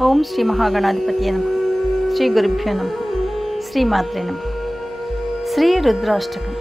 ఓం శ్రీ మహాగణాధిపతి నమ. శ్రీ గురుభ్యో నమ. శ్రీమాత్రే నమ. శ్రీ రుద్రాష్టకం.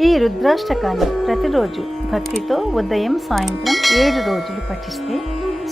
ఈ రుద్రాష్టకాన్ని ప్రతిరోజు భక్తితో ఉదయం సాయంత్రం ఏడు రోజులు పఠిస్తే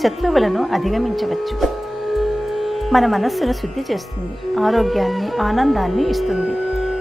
శత్రువులను అధిగమించవచ్చు. మన మనస్సును శుద్ధి చేస్తుంది. ఆరోగ్యాన్ని ఆనందాన్ని ఇస్తుంది.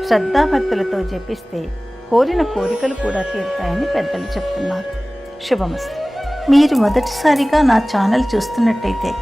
శ్రద్ధాభక్తులతో జపిస్తే కోరిన కోరికలు కూడా తీరుతాయని పెద్దలు చెప్తున్నారు. శుభమస్తు. మీరు మొదటిసారిగా నా ఛానల్ చూస్తున్నట్టయితే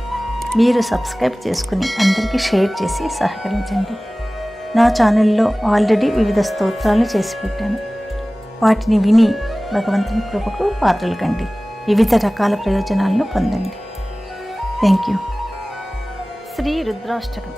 మీరు సబ్స్క్రైబ్ చేసుకుని అందరికీ షేర్ చేసి సహకరించండి. నా ఛానల్లో ఆల్రెడీ వివిధ స్తోత్రాలు చేసి పెట్టాను. వాటిని విని భగవంతుని కృపకు పాత్రలు కండి. వివిధ రకాల ప్రయోజనాలను పొందండి. Thank you Shri Rudrashtakam.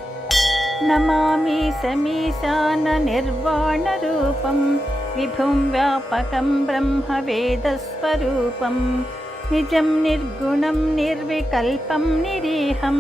నమామి సమీశాన నిర్వాణ రూపం. విభుం వ్యాపకం బ్రహ్మ వేదస్వరూపం నిజం నిర్గుణం నిర్వికల్పం నిరీహం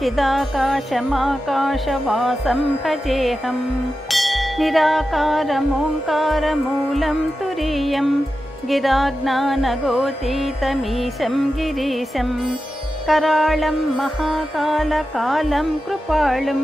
చిదాకాశమాకాశవాసం భజేహం నిరాకారమోంకారమూలం తురీయం గిరాజ్ఞానగోతీతమీశం గిరీశం कराळं महाकालकालं कृपाळुं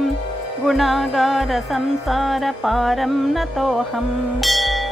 गुणागारसंसारपारं नतोऽहं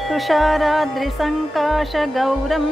तुषाराद्रिसङ्काशगौरं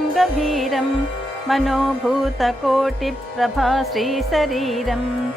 गभीरं मनोभूतकोटिप्रभाश्रीशरीरं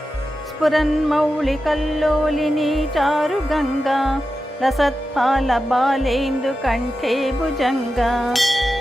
स्फुरन्मौलिकल्लोलिनी चारुगङ्गा। लसत्फालबालेन्दुकण्ठे भुजङ्गा।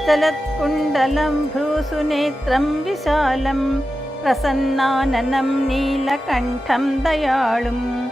चलत्कुण्डलं भ्रूसुनेत्रं विशालम्। प्रसन्नाननं नीलकण्ठं दयाळुं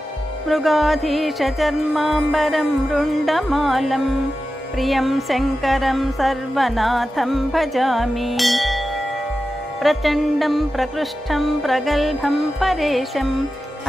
मृगाधीशचर्माम्बरं रुण्डमालं प्रियं शङ्करं सर्वनाथं भजामि प्रचण्डं प्रकृष्टं प्रगल्भं परेशम्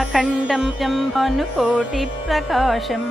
अखण्डं जम्भानुकोटिप्रकाशं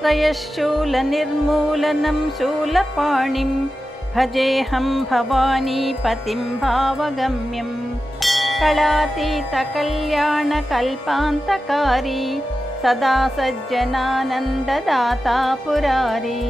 त्रयशूलनिर्मूलनं शूलपाणिं भजेऽहं भवानीपतिं भावगम्यम्। कलातीतकल्याणकल्पान्तकारी सदा सज्जनानन्ददाता पुरारी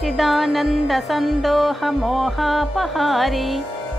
चिदानन्दसन्दोहमोहापहारी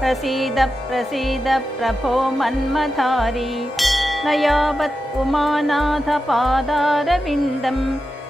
प्रसीद प्रसीद प्रभो मन्मधारी न यावत् उमानाथपादारविन्दं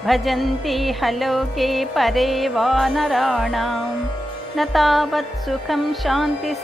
भजन्ति हलोके परे वानराणाम् न तावत् सुखं शान्तिसन्तापनाशम्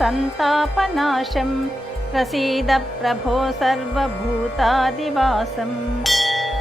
प्रसीद प्रभो सर्वभूतादिवासं।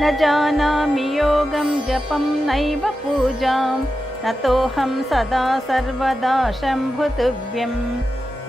न जानामि योगं जपं नैव पूजां नतोऽहं सदा सर्वदा शम्भुतुभ्यं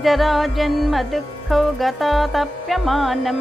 जराजन्मदुःखौ गता तप्यमानं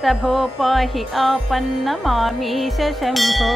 प्रभो पाहि आपन्नमामीश शम्भो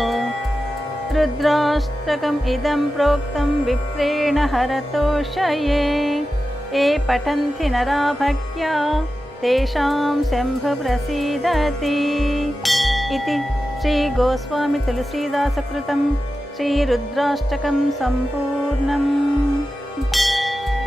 रुद्राष्टकम् इदं प्रोक्तं विप्रेण हरतोषये। ये पठन्ति नरा भक्त्या तेषां शम्भुप्रसीदति इति श्रीगोस्वामि तुलसीदासकृतं श्रीरुद्राष्टकं सम्पूर्णम्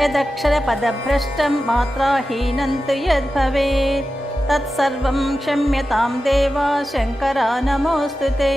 यदक्षरपदभ्रष्टं मात्राहीनं तु यद्भवेत् तत्सर्वं क्षम्यतां देवा शङ्करा नमोऽस्तु ते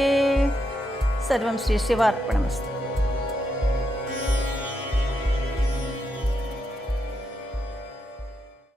सर्वं श्रीशिवार्पणमस्तु